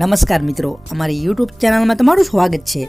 નમસ્કાર મિત્રો, અમારી યુટ્યુબ ચેનલમાં તમારું સ્વાગત છે.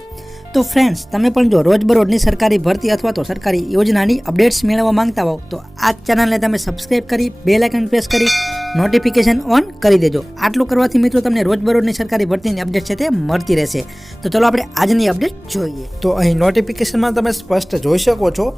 તો ફ્રેન્ડ્સ તમે પણ જો રોજબરોજની સરકારી ભરતી અથવા તો સરકારી યોજનાની અપડેટ્સ મેળવવા માંગતા હો, તો આ ચેનલને તમે સબસ્ક્રાઇબ કરી બે લાઇકન પ્રેસ કરી નોટિફિકેશન ઓન કરી દેજો. આટલું કરવાથી મિત્રો તમને રોજબરોજની સરકારી ભરતીની અપડેટ છે તે મળતી રહેશે. તો ચલો આપણે આજની અપડેટ જોઈએ. તો અહીં નોટિફિકેશનમાં તમે સ્પષ્ટ જોઈ શકો છો,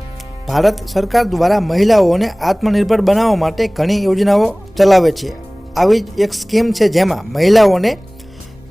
ભારત સરકાર દ્વારા મહિલાઓને આત્મનિર્ભર બનાવવા માટે ઘણી યોજનાઓ ચલાવે છે. આવી એક સ્કીમ છે જેમાં મહિલાઓને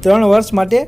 ત્રણ વર્ષ માટે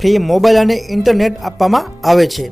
ફ્રી મોબાઈલ અને ઇન્ટરનેટ આપવામાં આવે છે.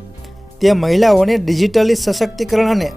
તે મહિલાઓને ડિજિટલી સશક્તિકરણ અને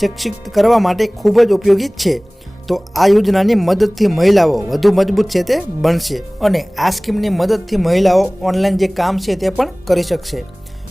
શિક્ષિત કરવા માટે ખૂબ જ ઉપયોગી છે. તો આ યોજનાની મદદથી મહિલાઓ વધુ મજબૂત છે તે બનશે અને આ સ્કીમની મદદથી મહિલાઓ ઓનલાઈન જે કામ છે તે પણ કરી શકશે.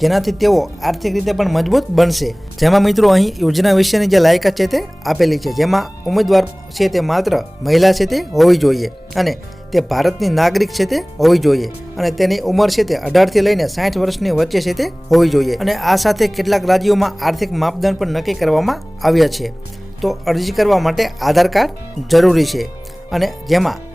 જેનાથી તેઓ આર્થિક રીતે પણ મજબૂત બનશે. જેમાં મિત્રો અહીં યોજના વિશેની જે લાયકાત છે તે આપેલી છે. જેમાં ઉમેદવાર છે તે માત્ર મહિલા છે તે હોવી જોઈએ. અને તે ભારતની નાગરિક છે તે હોવી જોઈએ અને તેની ઉંમર છે તે અઢારથી લઈને સાઠ વર્ષની વચ્ચે છે તે હોવી જોઈએ. અને આ સાથે કેટલાક રાજ્યોમાં આર્થિક માપદંડ પણ નક્કી કરવામાં આવ્યા છે. તો અરજી કરવા માટે આધાર કાર્ડ જરૂરી છે. અને જેમાં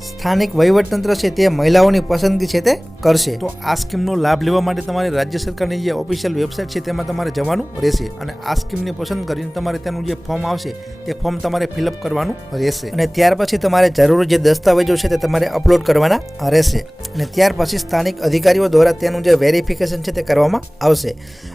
સ્થાનિક વહીવટતંત્ર છે તે મહિલાઓની પસંદગી છે તે કરશે. તો આ સ્કીમનો લાભ લેવા માટે તમારે રાજ્ય સરકારની જે ઓફિશિયલ વેબસાઇટ છે તેમાં તમારે જવાનું રહેશે અને આ સ્કીમને પસંદ કરીને તમારે તેનું જે ફોર્મ આવશે તે ફોર્મ તમારે ફિલઅપ કરવાનું રહેશે. અને ત્યાર પછી તમારે જરૂરી જે દસ્તાવેજો છે તે તમારે અપલોડ કરવાના રહેશે. અને ત્યાર પછી સ્થાનિક અધિકારીઓ દ્વારા તેનું જે વેરિફિકેશન છે તે કરવામાં આવશે.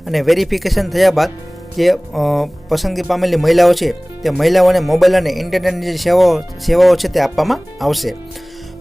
અને વેરિફિકેશન થયા બાદ જે પસંદગી પામેલી મહિલાઓ છે, તે મહિલાઓને મોબાઈલ અને ઇન્ટરનેટની જે સેવાઓ સેવાઓ છે તે આપવામાં આવશે.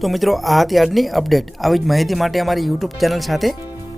તો મિત્રો, આ હતી આજની અપડેટ. આવી જ માહિતી માટે અમારી યુટ્યુબ ચેનલ સાથે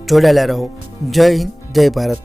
જોડાયેલા રહો. જય હિન્દ, જય ભારત.